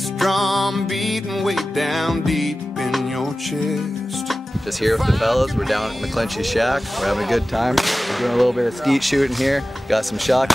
bass drum beating way down deep in your chest. Just here with the fellas. We're down at McClinchy Shack. We're having a good time. We're doing a little bit of skeet shooting here. Got some shock.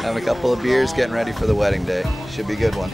Having a couple of beers, getting ready for the wedding day. Should be a good one.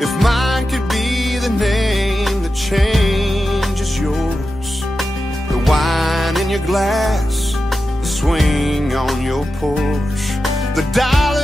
If mine could be the name that changes yours, the wine in your glass, the swing on your Porsche, the dollar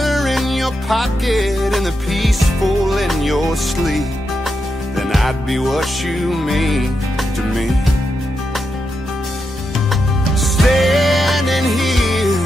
your pocket, and the peaceful in your sleep, then I'd be what you mean to me. Standing here,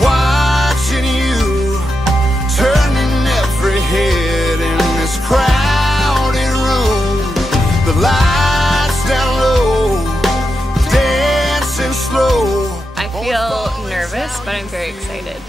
watching you, turning every head in this crowded room. The lights down low, dancing slow. I feel nervous, but I'm very excited.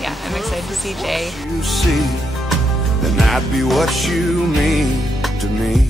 Yeah, I'm excited to see Jay. You see, then I'd be what you mean to me.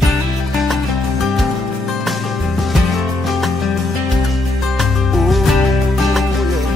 Ooh, yeah.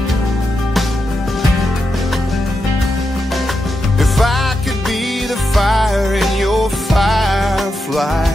If I could be the fire in your firefly,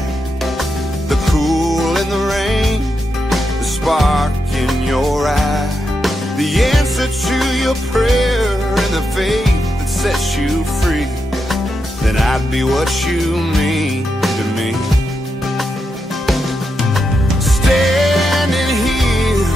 the cool in the rain, the spark in your eye, the answer to your prayer, the faith that sets you free, then I'd be what you mean to me. Standing here,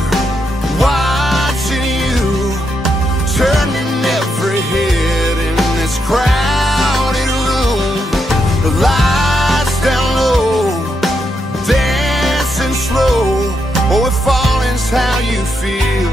watching you, turning every head in this crowded room. The lights down low, dancing slow. Oh, if falling's how you feel,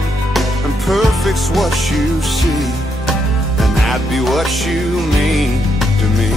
and perfect's what you see, what you mean to me.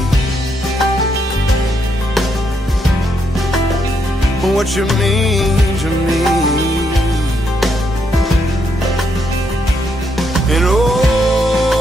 What you mean to me. And oh,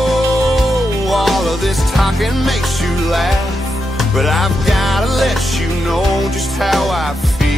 all of this talking makes you laugh. But I've gotta let you know just how I feel.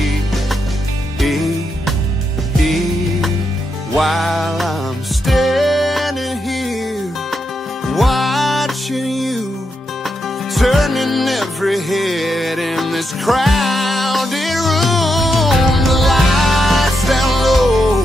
Turning every head in this crowded room. The lights down low,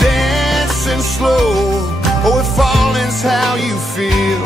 dancing slow. Oh, if falling's how you feel,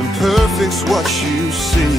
and perfect's what you see,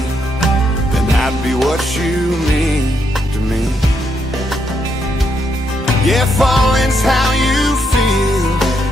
then I'd be what you mean to me. Yeah, falling's how you feel,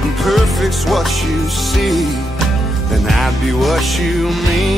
and perfect's what you see, then I'd be what you mean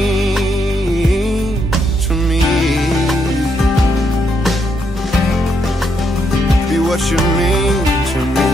what you mean to me.